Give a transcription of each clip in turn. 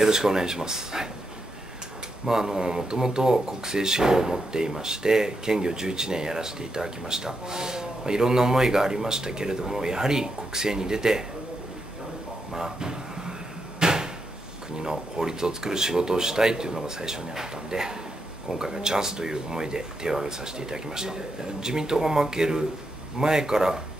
よろしくお願いします、はい、まああのもともと国政志向を持っていまして県議を11年やらせていただきました、まあ、いろんな思いがありましたけれどもやはり国政に出てまあ国の法律を作る仕事をしたいというのが最初にあったんで今回がチャンスという思いで手を挙げさせていただきました。自民党が負ける前から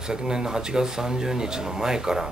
昨年の8月30日の前から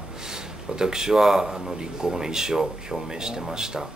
私はあの立候補の意思を表明してました。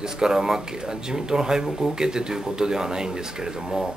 ですから負け自民党の敗北を受けてということではないんですけれども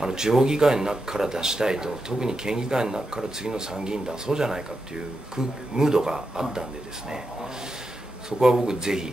あの地方議会の中から出したいと特に県議会の中から次の参議院出そうじゃないかというムードがあったんでですね。そこは僕ぜひ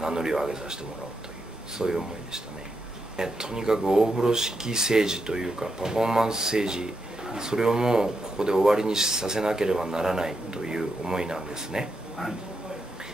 名乗りを上げさせてもらおうというそういう思いでしたね。とにかく大風呂敷政治というかパフォーマンス政治それをもうここで終わりにさせなければならないという思いなんですね、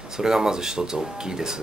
それがまず一つ大きいです、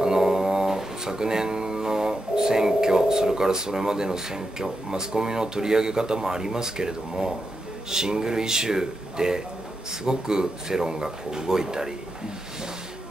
あのー、昨年の選挙それからそれまでの選挙マスコミの取り上げ方もありますけれどもシングルイシューですごく世論がこう動いたり、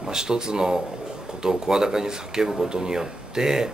まあ、一つのことを声高に叫ぶことによって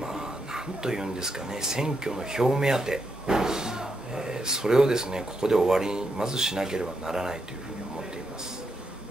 まあ何と言うんですかね選挙の表明当てえー、それをですねここで終わりにまずしなければならないというふうに思っています。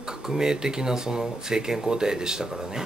革命的なその政権交代でしたからね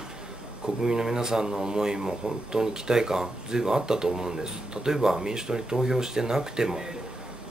国民の皆さんの思いも本当に期待感随分あったと思うんです。例えば民主党に投票してなくても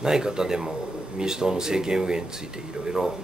ない方でも民主党の政権運営についていろいろ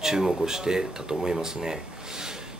注目をしてたと思いますね。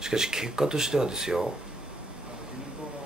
しかし結果としてはですよ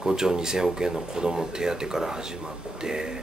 5兆2000億円の子ども手当から始まって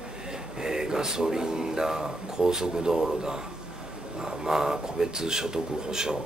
えー、ガソリンだ高速道路だあまあ個別所得保障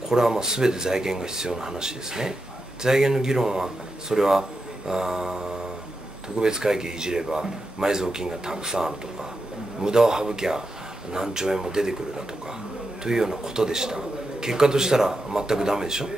これはまあ全て財源が必要な話ですね。財源の議論はそれはあ特別会計いじれば埋蔵金がたくさんあるとか無駄を省きゃ何兆円も出てくるだとかというようなことでした。結果としたら全くダメでしょ、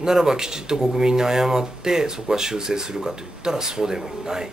ならばきちっと国民に謝ってそこは修正するかといったらそうでもない。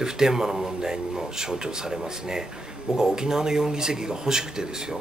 で普天間の問題にも象徴されますね。僕は沖縄の4議席が欲しくてですよ。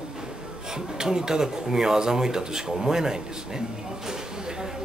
本当にただ国民を欺いたとしか思えないんですね。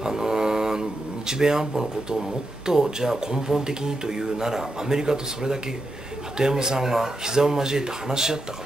あのー、日米安保のことをもっとじゃあ根本的にというならアメリカとそれだけ鳩山さんが膝を交えて話し合ったかと。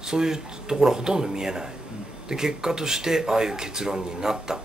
そういうところはほとんど見えない。で結果としてああいう結論になった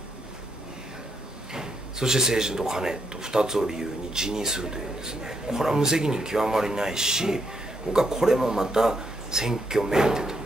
そして政治と金と2つを理由に辞任するというですね。これは無責任極まりないし僕はこれもまた選挙メンテと。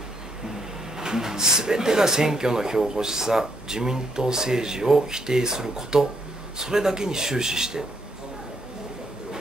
全てが選挙の票欲しさ自民党政治を否定することそれだけに終始して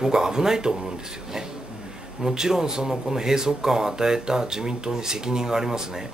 僕は危ないと思うんですよね。もちろんそのこの閉塞感を与えた自民党に責任がありますね。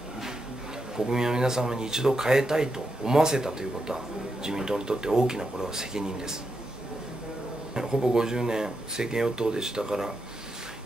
国民の皆様に一度変えたいと思わせたということは自民党にとって大きなこれは責任です。ほぼ50年政権与党でしたから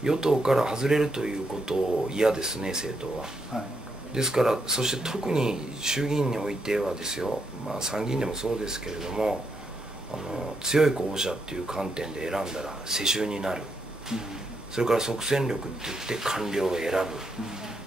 与党から外れるということを嫌ですね政党は、はい、ですからそして特に衆議院においてはですよ、まあ、参議院でもそうですけれどもあの強い候補者っていう観点で選んだら世襲になる、うん、それから即戦力って言って官僚を選ぶ、うん、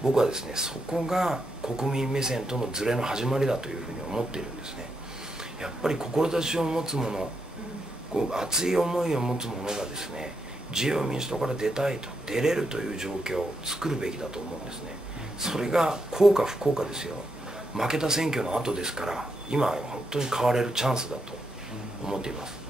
僕はですねそこが国民目線とのズレの始まりだというふうに思っているんですね。やっぱり志を持つ者こう熱い思いを持つ者がですね自由民主党から出たいと出れるという状況を作るべきだと思うんですね。それが効か不幸かですよ。負けた選挙の後ですから今本当に変われるチャンスだと思っています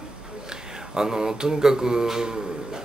あのとにかく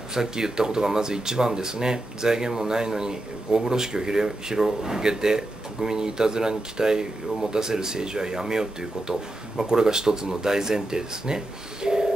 さっき言ったことがまず一番ですね。財源もないのに大風呂敷を広げて国民にいたずらに期待を持たせる政治はやめようということ、まあ、これが一つの大前提ですね。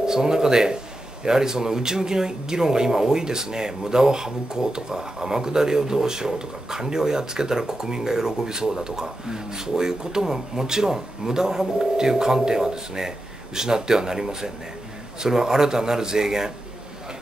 その中でやはりその内向きの議論が今多いですね。無駄を省こうとか天下りをどうしようとか官僚やっつけたら国民が喜びそうだとか、うん、そういうことももちろん無駄を省くっていう観点はですね失ってはなりませんねそれは新たなる税源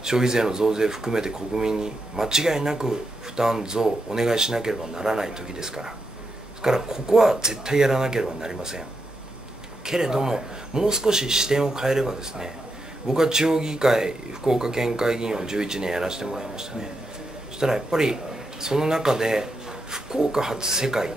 消費税の増税含めて国民に間違いなく負担増お願いしなければならない時ですから。ですからここは絶対やらなければなりません。けれどももう少し視点を変えればですね僕は地方議会福岡県会議員を11年やらせてもらいましたね。そしたらやっぱりその中で福岡発世界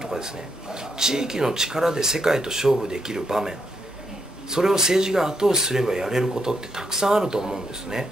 とかですね地域の力で世界と勝負できる場面それを政治が後押しすればやれることってたくさんあると思うんですね。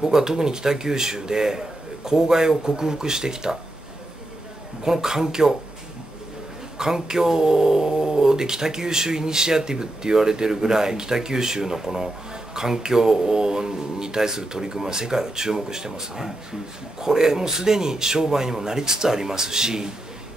僕は特に北九州で公害を克服してきた。この環境。環境で北九州イニシアティブって言われてるぐらい北九州のこの環境に対する取り組みは世界が注目してますね、はい、これもすでに商売にもなりつつありますし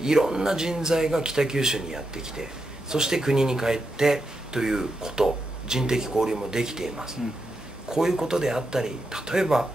いろんな人材が北九州にやってきてそして国に帰ってということ人的交流もできています、うん、こういうことであったり例えば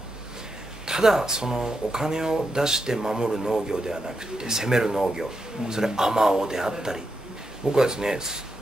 ただそのお金を出して守る農業ではなくて攻める農業それアマオであったり僕はですね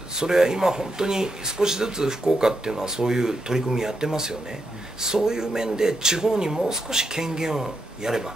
それは今本当に少しずつ福岡っていうのはそういう取り組みやってますよね、そういう面で地方にもう少し権限をやれば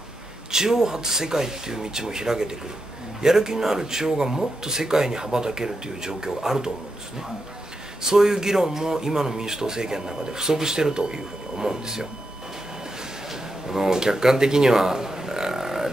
地方発世界っていう道も開けてくる、やる気のある地方がもっと世界に羽ばたけるという状況があると思うんですね、そういう議論も今の民主党政権の中で不足してるというふうに思うんですよ。あの客観的には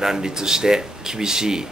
乱立して厳しい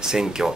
選挙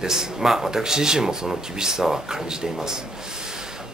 です。まあ私自身もその厳しさは感じています。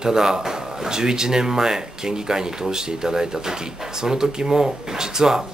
ただ11年前県議会に通していただいた時その時も実は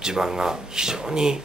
地盤が非常に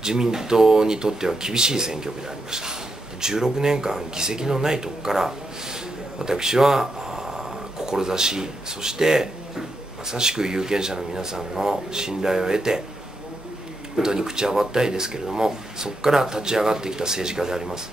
自民党にとっては厳しい選挙区でありました。16年間議席のないとこから私は志そしてまさしく有権者の皆さんの信頼を得て本当に口はばったいですけれどもそこから立ち上がってきた政治家であります。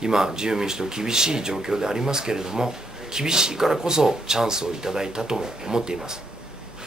今自由民主党厳しい状況でありますけれども厳しいからこそチャンスをいただいたとも思っています。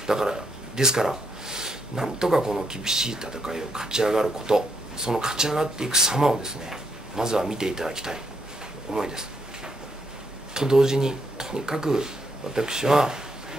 だからですからなんとかこの厳しい戦いを勝ち上がることその勝ち上がっていく様をですねまずは見ていただきたい思いです。と同時にとにかく私は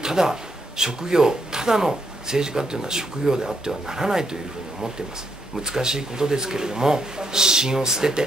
ただ職業ただの政治家というのは職業であってはならないというふうに思っています。難しいことですけれども指針を捨てて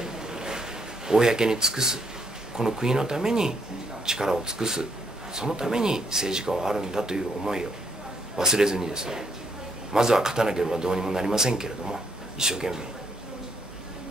公に尽くすこの国のために力を尽くすそのために政治家はあるんだという思いを忘れずにですねまずは勝たなければどうにもなりませんけれども一生懸命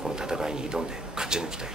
この戦いに挑んで勝ち抜きたい。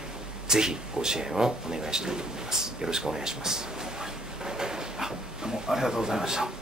ぜひご支援をお願いしたいと思います。よろしくお願いします。どうありがとうございました。